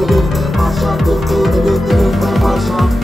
dulu terpaksa Ku dulu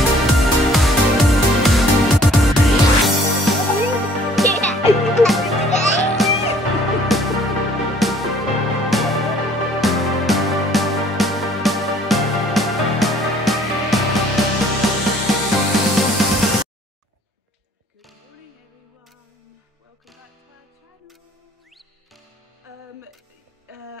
uh,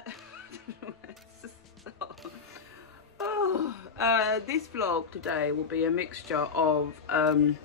oh, uh, this vlog today will be a mixture of um,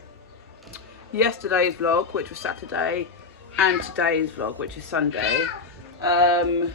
yesterday's vlog, which was Saturday, and today's vlog, which is Sunday. Um,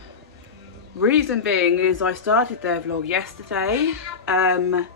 reason being is I started their vlog yesterday, um,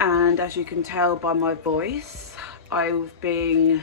and as you can tell by my voice, I've been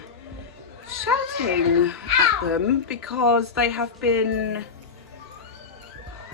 shouting at them because they have been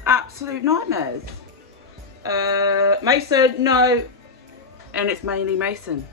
absolute nightmares. Uh, Mason, no. And it's mainly Mason.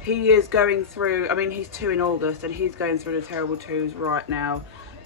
He is going through, I mean, he's two in August and he's going through the terrible twos right now.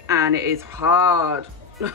And it is hard.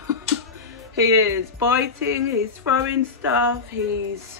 he is biting, he's throwing stuff, he's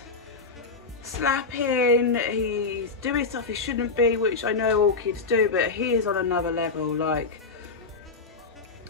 slapping, he's doing stuff he shouldn't be, which I know all kids do, but he is on another level. Like,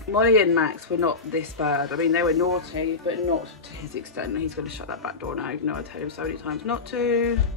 Molly and Max were not this bad. I mean, they were naughty, but not to his extent. He's going to shut that back door now, even though I tell him so many times not to.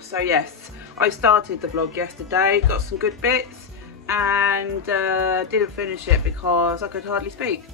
So yes, I started the vlog yesterday, got some good bits, and uh, didn't finish it because I could hardly speak.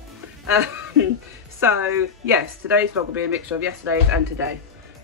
Um, so yes, today's vlog will be a mixture of yesterday's and today.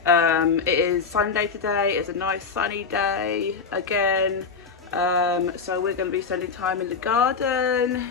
Um, it is Sunday today, it's a nice sunny day again. Um, so we're going to be spending time in the garden.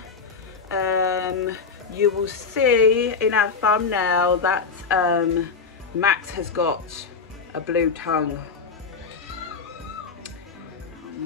Um, you will see in our thumbnail that um, Max has got a blue tongue.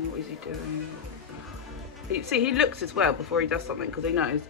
What is he doing? He, see, he looks as well before he does something because he knows.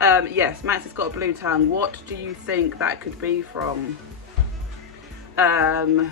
Um, yes, Max has got a blue tongue. What do you think that could be from? Um,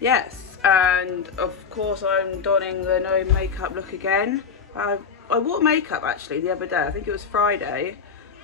yes, and of course I'm donning the no makeup look again. I, I wore makeup actually the other day. I think it was Friday.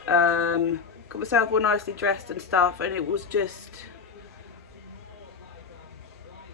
Um, got myself all nicely dressed and stuff, and it was just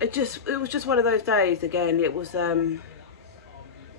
it just it was just one of those days again it was um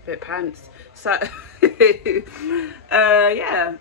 a bit pants so uh yeah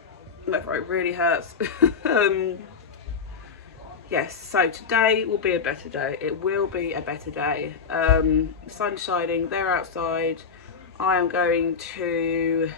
my throat really hurts um yes so today will be a better day. It will be a better day. Um sun shining they're outside. I am going to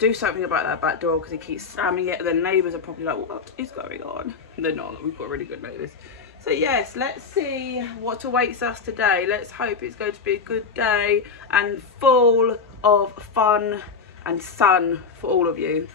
do something about that back door because he keeps slamming it. The neighbors are probably like what is going on? They're not we've got really good neighbors so yes, let's see what awaits us today. Let's hope it's going to be a good day and full of fun and sun for all of you.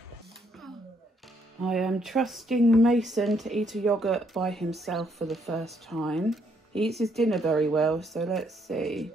I am trusting Mason to eat a yoghurt by himself for the first time. He eats his dinner very well, so let's see.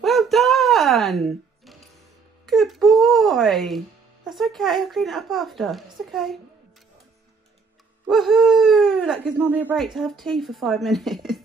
Well done! Good boy! That's okay, I'll clean it up after. It's okay. Woohoo! That gives mommy a break to have tea for five minutes.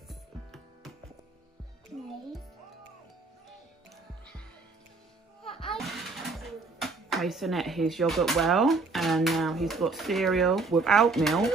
Mason ate his yogurt well and now he's got cereal without milk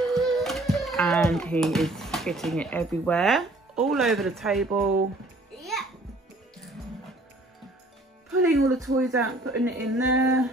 and he is getting it everywhere, all over the table. Yeah. Pulling all the toys out, putting it in there.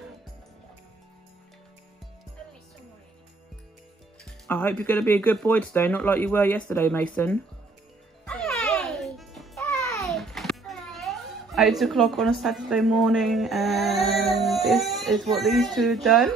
I hope you're going to be a good boy today, not like you were yesterday, Mason. Eight o'clock on a Saturday morning, and this is what these two have done,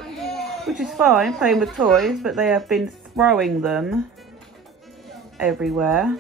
which is fine, playing with toys, but they have been throwing them everywhere.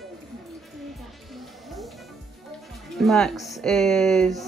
Max is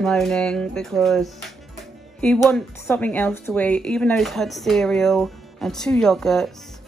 moaning because he wants something else to eat, even though he's had cereal and two yogurts.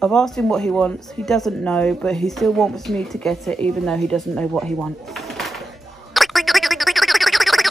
I've asked him what he wants. He doesn't know, but he still wants me to get it, even though he doesn't know what he wants.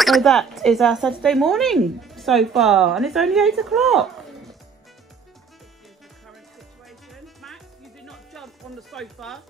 So that is our Saturday morning. so far, and it's only eight o'clock. This is the current situation. Max, you do not jump on the sofa.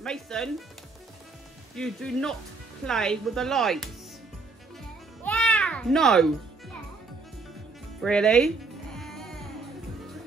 Mason, you do not play with the lights. Yeah. No. Yeah. Really?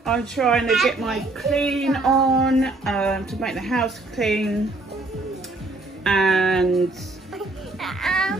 I'm trying to get my clean on um, to make the house clean. And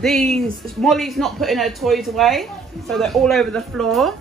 these, Molly's not putting her toys away, so they're all over the floor.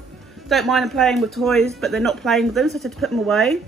Don't mind them playing with toys, but they're not playing with them, so I had to put them away.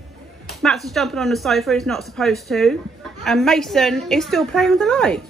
Max is jumping on the sofa, he's not supposed to. And Mason is still playing with the light.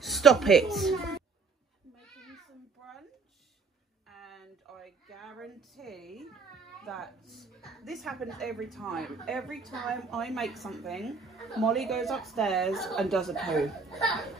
Stop it. making some brunch and I guarantee that happens every time. Every time I make something, Molly goes upstairs and does a poo.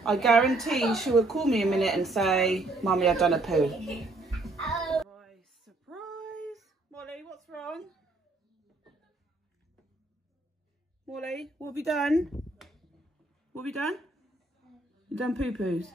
I guarantee she will call me a minute and say, Mummy, I've done a poo. Surprise, surprise. Molly, what's wrong? Molly, what have you done? What have you done? You done poo poos?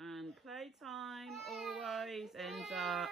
And playtime always ends up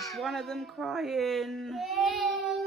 with one of them crying.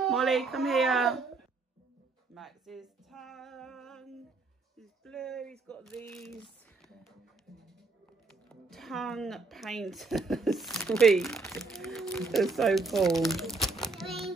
Molly, come here. Max's tongue is blue. He's got these tongue painters. Sweet. They're so cool.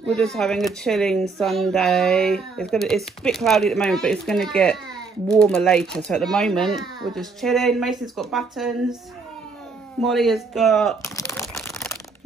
We're just having a chilling Sunday. It's gonna it's a bit cloudy at the moment, but it's gonna get warmer later. So at the moment, we're just chilling. Mason's got buttons. Molly has got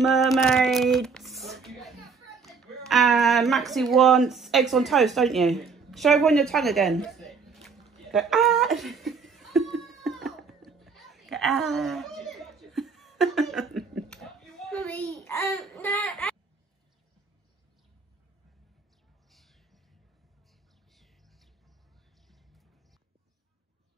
mermaids. And Maxie wants eggs on toast, don't you? Show everyone your tongue again. Go, ah. Go, ah. Mommy, um, no,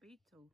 beetle.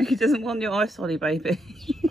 He doesn't want your ice ollie, baby.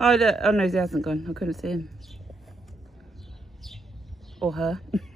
oh, look. Oh, no, he hasn't gone. I couldn't see him. Or her.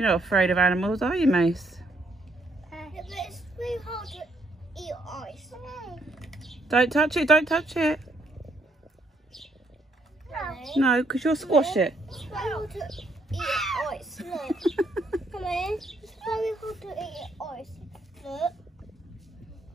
You're not afraid of animals, are you, Mace? But it's really hard to eat ice. Don't touch it, don't touch it. No. No, because you'll squash it. It's very hard to eat ice. Look. Come in. It's very hard to eat ice. Look.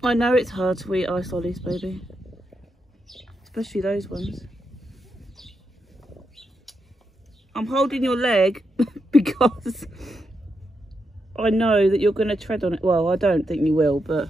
I know it's hard to eat ice ollies, baby. Especially those ones. I'm holding your leg because I know that you're going to tread on it. Well, I don't think you will, but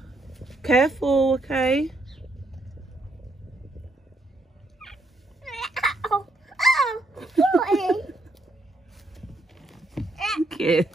careful, okay? Thank you.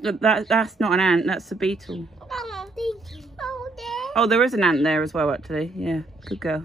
That, that's not an ant, that's a beetle. Oh. Oh, there is an ant there as well, actually. Yeah, good girl.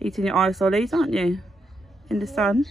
Eating your ice ollies, aren't you? In the sun.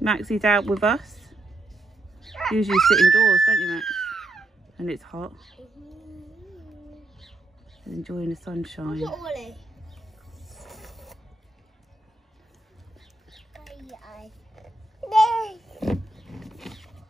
Maxie's out with us. Usually sit indoors, don't you, Max? And it's hot. She's enjoying the sunshine.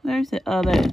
Where is it? Oh, there it.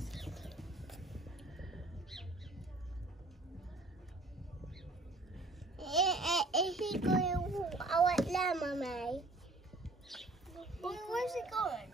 Is he going? I want that, Mummy. Where's he going?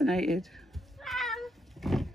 Fascinated. Um,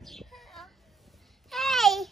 hey!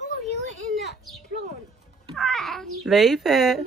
Oh, you went in that plant. Ah. Leave it.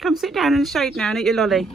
Come sit down in the shade now and eat your lolly.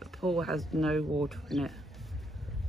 The pool has no water in it.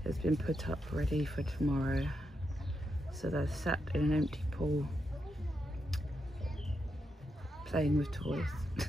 It's been put up ready for tomorrow. So they're sat in an empty pool playing with toys.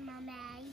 Mummy.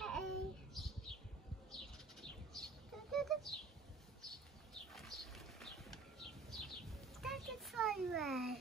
Hey. That's a toilet.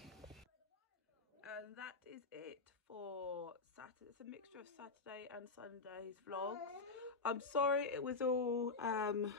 And that is it for Saturday. It's a of Saturday and Sunday's vlogs. I'm sorry it was all um,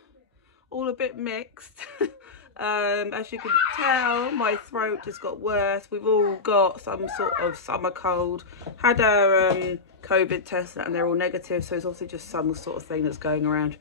all a bit mixed. um, as you can tell, my throat just got worse. We've all got some sort of summer cold. Had our um, COVID test and they're all negative, so it's also just some sort of thing that's going around.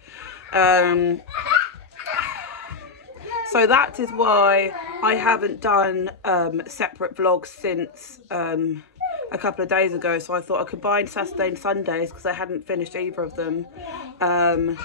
Um, so that is why I haven't done um, separate vlogs since um, a couple of days ago. So I thought I combined Saturday and Sundays because I hadn't finished either of them. Um,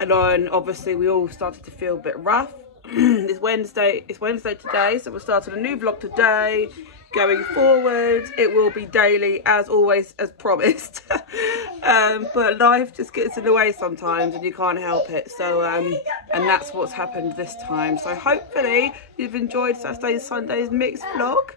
and then obviously we all started to feel a bit rough. it's Wednesday. It's Wednesday today, so we're starting a new vlog today. Going forward, it will be daily as always, as promised. um, but life just gets in the way sometimes, and you can't help it. So, um, and that's what's happened this time. So hopefully you've enjoyed Saturday and Sunday's mixed vlog.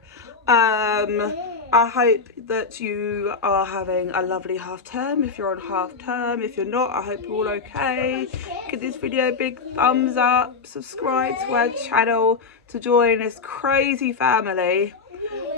Um, I hope that you are having a lovely half term. If you're on half term, if you're not, I hope you're all okay. Give this video a big thumbs up. Subscribe to our channel to join this crazy family.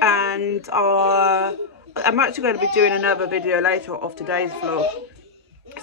And uh, I'm actually going to be doing another video later of today's vlog.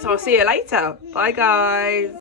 So I'll see you later. Bye guys.